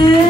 She's